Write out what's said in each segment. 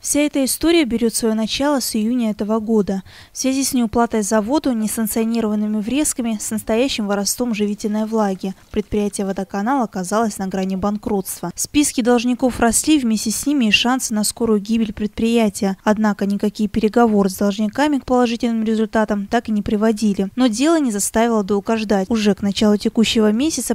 Вся эта история берет свое начало с июня этого года. В связи с неуплатой заводу, несанкционированными врезками, с настоящим воровством живительной влаги, предприятие «Водоканал» оказалось на грани банкротства. Списки должников росли, вместе с ними и шансы на скорую гибель предприятия. Однако никакие переговоры с должниками к положительным результатам так и не приводили. Но дело не заставило долго ждать. Уже к началу текущего месяца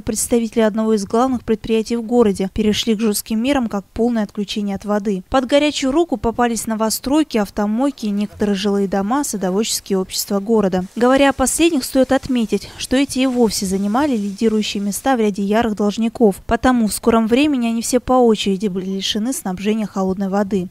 представители одного из главных предприятий в городе перешли к жестким мерам, как полное отключение от воды. Под горячую руку попались новостройки, автомойки некоторые жилые дома, садоводческие общества города. Говоря о последних, стоит отметить, что эти и вовсе занимали лидирующие места в ряде ярых должников. Потому в скором времени они все по очереди были лишены снабжения холодной воды.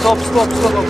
Стоп, стоп, стоп.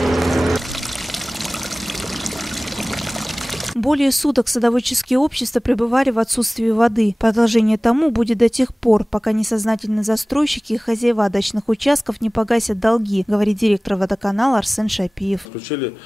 Более суток садоводческие общества пребывали в отсутствии воды. Продолжение тому будет до тех пор, пока несознательные застройщики и хозяева дачных участков не погасят долги, говорит директор водоканала Арсен Шапиев. Включили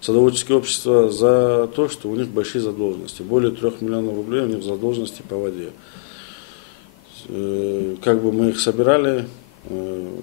садоводческие общества за то, что у них большие задолженности. Более трех миллионов рублей у них задолженности по воде. Э, как бы мы их собирали, э,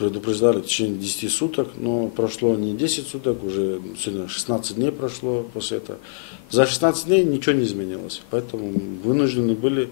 предупреждали в течение 10 суток, но прошло не 10 суток, уже сегодня 16 дней прошло после этого. За 16 дней ничего не изменилось, поэтому вынуждены были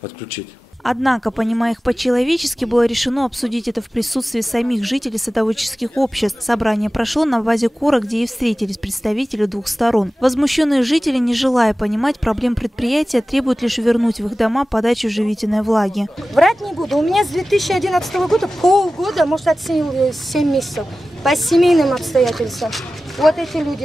отключить. Однако, понимая их по-человечески, было решено обсудить это в присутствии самих жителей садоводческих обществ. Собрание прошло на базе Кора, где и встретились представители двух сторон. Возмущенные жители, не желая понимать проблем предприятия, требуют лишь вернуть в их дома подачу живительной влаги. Врать не буду. У меня с 2011 года полгода, может, от 7, 7 месяцев по семейным обстоятельствам. Вот эти люди,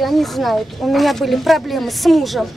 они знают. У меня были проблемы с мужем.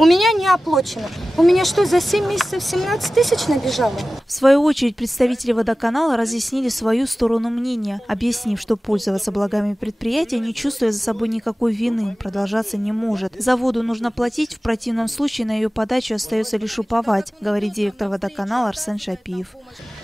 У меня не оплачено. У меня что, за 7 месяцев 17 тысяч набежало? В свою очередь представители водоканала разъяснили свою сторону мнения, объяснив, что пользоваться благами предприятия, не чувствуя за собой никакой вины, продолжаться не может. Заводу нужно платить, в противном случае на ее подачу остается лишь уповать, говорит директор водоканала Арсен Шапиев.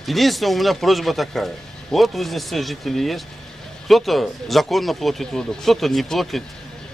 Единственное, у меня просьба такая. Вот вы здесь все жители есть. Кто-то законно платит воду, кто-то не платит.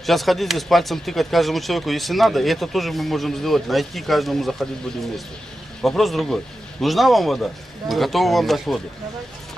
Сейчас ходить здесь пальцем тыкать каждому человеку, если надо, и это тоже мы можем сделать, найти каждому, заходить будем вместе. Вопрос другой. Нужна вам вода? Мы готовы вам дать воду.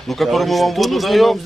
Ну, которую мы вам воду даем,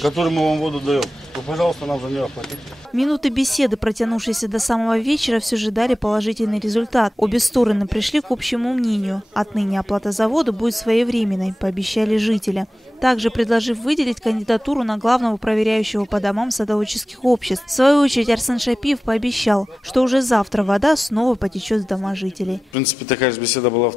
которую мы вам воду даем, то, пожалуйста, нам за нее оплатите. Минуты беседы, протянувшиеся до самого вечера, все же дали положительный результат. Обе стороны пришли к общему мнению. Отныне оплата завода будет своевременной, пообещали жители. Также предложив выделить кандидатуру на главного проверяющего по домам садоводческих обществ. В свою очередь Арсен Шапиев пообещал, что уже завтра вода снова потечет в дома жителей. В принципе, такая же беседа была в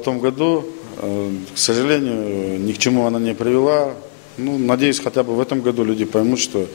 том году. Э, к сожалению, ни к чему она не привела. Ну, надеюсь, хотя бы в этом году люди поймут, что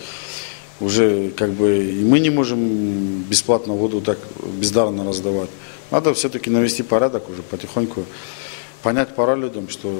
уже как бы и мы не можем бесплатно воду так бездарно раздавать. Надо все-таки навести порядок уже потихоньку, понять пора людям, что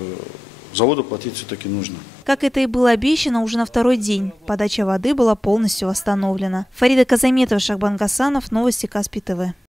заводу платить все-таки нужно. Как это и было обещано, уже на второй день подача воды была полностью восстановлена. Фарида Казаметова, Шахбан Гасанов, Новости Каспи ТВ.